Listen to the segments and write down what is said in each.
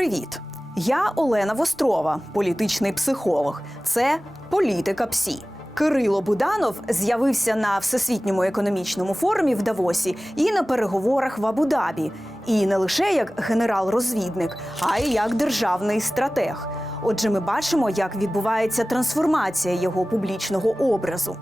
Привіт! Я Олена Вострова, політичний психолог. Це політика ПСІ. Кирило Буданов з'явився на всесвітньому економічному форумі в Давосі і на переговорах в Абу-Дабі. І не лише як генерал-розвідник, а й як державний стратег. Отже, ми бачимо, як відбувається трансформація його публічного образу.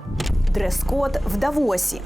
Дрес-код в Давосі.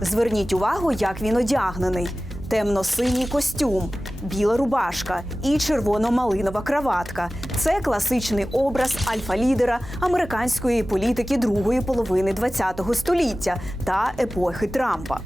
Зверніть увагу, як він одягнений: темно-синій костюм, біла рубашка і червоно-малинова краватка. Це класичний образ альфа-лідера американської політики другої половини ХХ століття та епохи Трампа.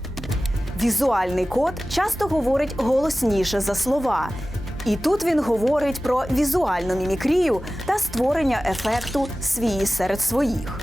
Візуальний код часто говорить голосніше за слова. І тут він говорить про візуальну мімікрію та створення ефекту свій серед своїх.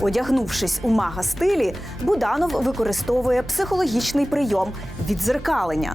Одягнувшись у мага стилі, Буданов використовує психологічний прийом відзеркалення.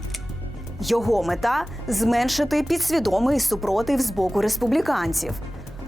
Його мета зменшити підсвідомий супротив з боку республіканців.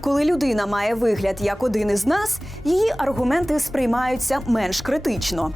Коли людина має вигляд як один із нас, її аргументи сприймаються менш критично.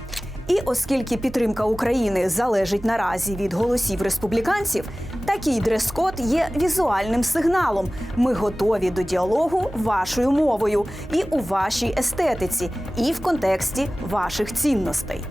І оскільки підтримка України залежить наразі від голосів республіканців, такий дрес-код є візуальним сигналом. Ми готові до діалогу вашою мовою і у вашій естетиці, і в контексті ваших цінностей.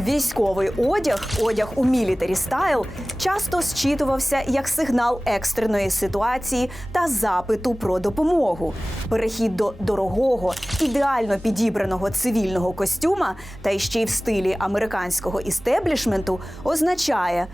Військовий одяг, одяг у мілітарі стайл, часто зчитувався як сигнал екстреної ситуації та запиту про допомогу. Перехід до дорогого, ідеально підібраного цивільного костюма, та ще й в стилі американського істеблішменту, означає.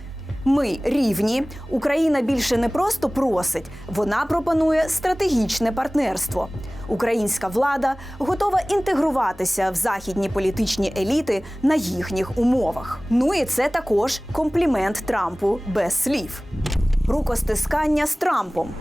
Ми рівні. Україна більше не просто просить, вона пропонує стратегічне партнерство. Українська влада готова інтегруватися в західні політичні еліти на їхніх умовах. Ну і це також комплімент Трампу без слів. Рукостискання з Трампом.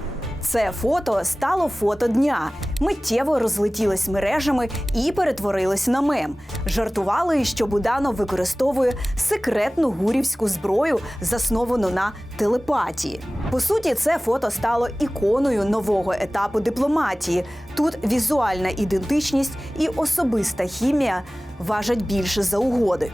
Це фото стало фото дня. Миттєво розлетілось мережами і перетворилось на мем. Жартували, що Буданов використовує секретну гурівську зброю, засновану на телепатії. По суті, це фото стало іконою нового етапу дипломатії. Тут візуальна ідентичність і особиста хімія важать більше за угоди.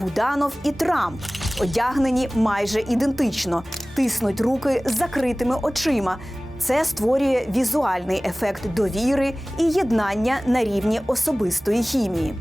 Буданов і Трамп одягнені майже ідентично, тиснуть руки з закритими очима. Це створює візуальний ефект довіри і єднання на рівні особистої хімії.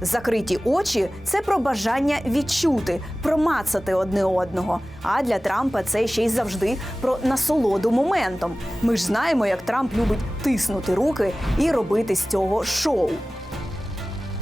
Закриті очі це про бажання відчути, промацати одне одного. А для Трампа це ще й завжди про насолоду моментом. Ми ж знаємо, як Трамп любить тиснути руки і робити з цього шоу.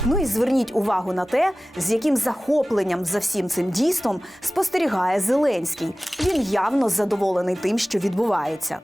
Ну і зверніть увагу на те, з яким захопленням за всім цим дійством спостерігає Зеленський. Він явно задоволений тим, що відбувається.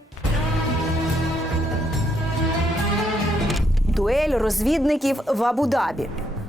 Дуель розвідників в Абу-Дабі.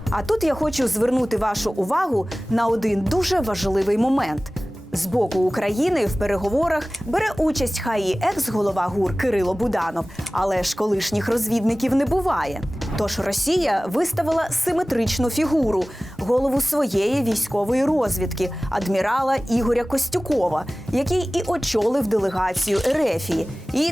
А тут я хочу звернути вашу увагу на один дуже важливий момент. З боку України в переговорах бере участь хай екс-голова ГУР Кирило Буданов, але ж колишніх розвідників не буває. Тож Росія виставила симетричну фігуру голову своєї військової розвідки адмірала Ігоря Костюкова, який і очолив делегацію Ерефії. І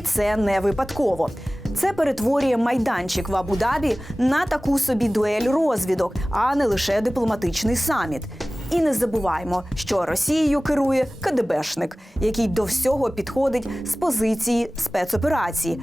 це не випадково. Це перетворює майданчик в Абу-Дабі на таку собі дуель розвідок, а не лише дипломатичний саміт. І не забуваємо, що Росією керує КДБшник, який до всього підходить з позиції спецоперації.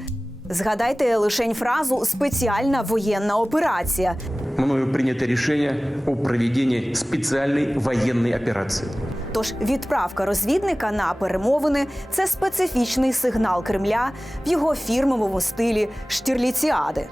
Згадайте лишень фразу спеціальна воєнна операція. Мною принято решение о проведении специальной военной операции. Тож відправка розвідника на перемовини це специфічний сигнал Кремля в його фірмовому стилі штірліціади.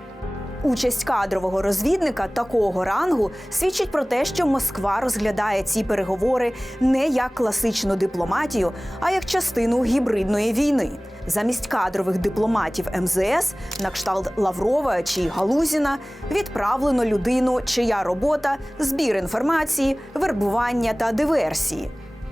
Участь кадрового розвідника такого рангу свідчить про те, що Москва розглядає ці переговори не як класичну дипломатію, а як частину гібридної війни. Замість кадрових дипломатів МЗС на кшталт Лаврова чи Галузіна відправлено людину, чия робота збір інформації, вербування та диверсії.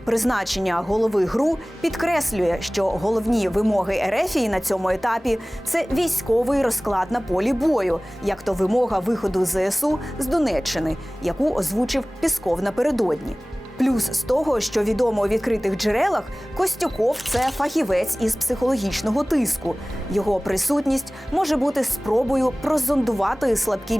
Призначення голови ГРУ підкреслює, що головні вимоги Ерефії на цьому етапі це військовий розклад на полі бою, як то вимога виходу ЗСУ з Донеччини, яку озвучив Пісков напередодні. Плюс з того, що відомо у відкритих джерелах, Костюков це фахівець із психологічного тиску. Його присутність може бути спробою прозондувати слабкі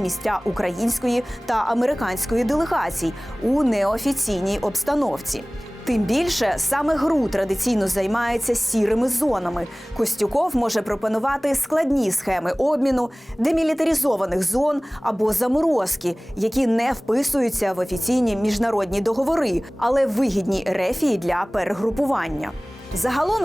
місця української та американської делегацій у неофіційній обстановці. Тим більше саме ГРУ традиційно займається сірими зонами. Костюков може пропонувати складні схеми обміну, демілітаризованих зон або заморозки, які не вписуються в офіційні міжнародні договори, але вигідні ерефії для перегрупування. Загалом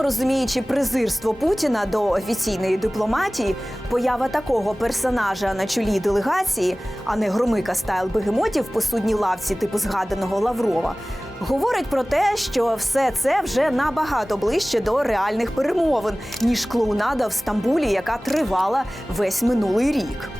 розуміючи презирство Путіна до офіційної дипломатії, поява такого персонажа на чолі делегації, а не громика стайл бегемотів по судній лавці типу згаданого Лаврова, говорить про те, що все це вже набагато ближче до реальних перемовин ніж клоунада в Стамбулі, яка тривала весь минулий рік.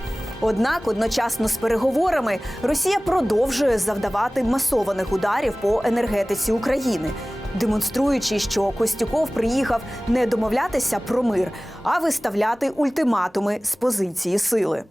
Однак, одночасно з переговорами Росія продовжує завдавати масованих ударів по енергетиці України, демонструючи, що Костюков приїхав не домовлятися про мир, а виставляти ультиматуми з позиції сили.